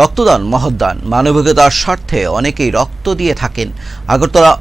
রক্তদান মহদান মানবিকতার স্বার্থে অনেকেই রক্ত দিয়ে থাকেন। আগরতলা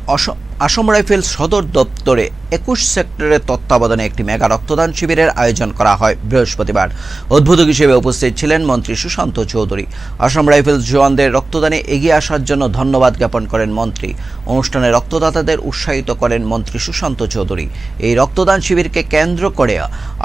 আসাম রাইফেলস সদর দপ্তরে একুশ সেক্টরের তত্ত্বাবধানে একটি মেগা রক্তদান শিবিরের আয়োজন করা হয় বৃহস্পতিবার। উদ্বোধক হিসেবে উপস্থিত ছিলেন মন্ত্রী সুশান্ত চৌধুরী। আসাম রাইফেলস জওয়ানদের রক্তদানে এগিয়ে আসার জন্য ধন্যবাদ জ্ঞাপন করেন মন্ত্রী। অনুষ্ঠানে রক্তদাতাদের উৎসাহিত করেন মন্ত্রী সুশান্ত চৌধুরী। এই রক্তদান শিবিরকে কেন্দ্র করে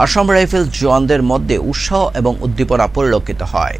আসাম রাইফেলস জওয়ানদের মধ্যে উৎসাহ এবং উদ্দীপনা পরিলক্ষিত হয়।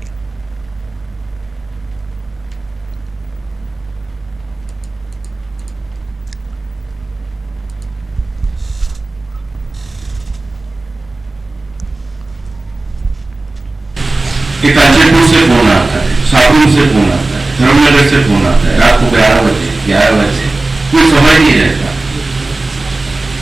कि कांचनपुर से फ़ोन आता है साबुन से फ़ोन आता है, धर्मनगर से फ़ोन आता है, रात को ग्यारह बजे ग्यारह बजे, कोई समझ नहीं रहता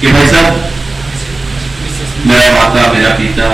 कि भाई साहब, मेरा माता, मेरा पिता,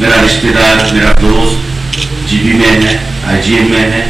मेरा रिश्तेदार, मेरा दोस्त जीबी में है आईजीएम में है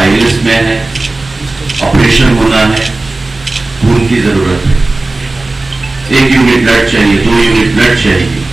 आईएलएस में है ऑपरेशन होना है, खून की ज़रूरत है। एक यूनिट ब्लड चाहिए, दो यूनिट ब्लड चाहिए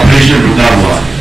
ऑपरेशन रुका हुआ है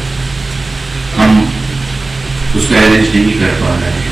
हम उसका अरेंज नहीं कर पा रहे हैं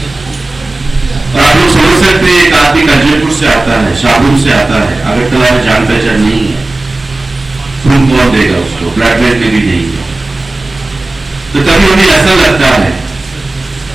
और आप लोग समझ सकते हैं, एक आदमी कंजरपुर से आता है शाहरुख से आता है अगरतला में जान पहचान नहीं है, खून कौन देगा उसको? ब्लड में भी नहीं है। तो कभी हमें ऐसा लगता है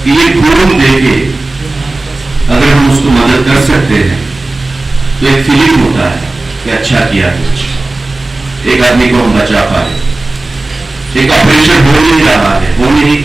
कि ये खून देके अगर हम उसको मदद कर सकते हैं तो एक फीलिंग होता है कि अच्छा किया कुछ। एक आदमी को हम बचा पाए। एक ऑपरेशन हो नहीं रहा है, हो नहीं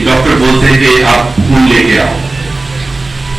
कि डॉक्टर बोलते हैं कि आप खून लेके आओ।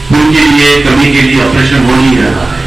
खून के लिए, कमी के लिए ऑपरेशन हो नहीं रहा है।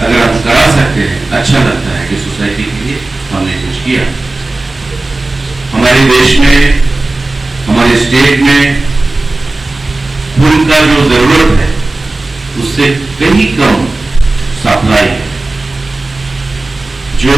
अगर हम करा सकते हैं अच्छा लगता है कि सोसाइटी के लिए हमने कुछ किया। हमारे देश में, हमारे स्टेट में खून का जो ज़रूरत है, उससे कहीं कम सप्लाई है। जो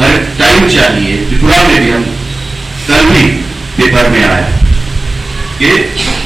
हर टाइम चाहिए, त्रिपुरा में भी हम कल भी पेपर में आया। कि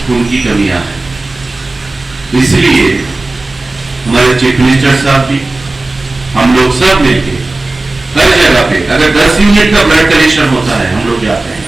खून की कमियाँ है। इसलिए हमारे चीफ मिनिस्टर साहब भी, हम लोग सब मिलके हर जगह पे, अगर 10 यूनिट का ब्लड कलेक्शन होता है, हम लोग जाते हैं।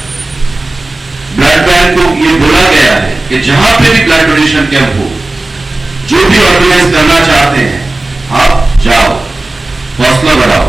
ब्लड बैंक को ये बोला गया है कि जहाँ पे भी ब्लड डोनेशन कैंप हो, जो भी ऑर्गेनाइज करना चाहते हैं, आप जाओ, हौसला बढ़ाओ,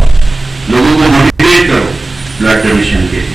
लोगों को मोटिवेट करो ब्लड डोनेशन के लिए।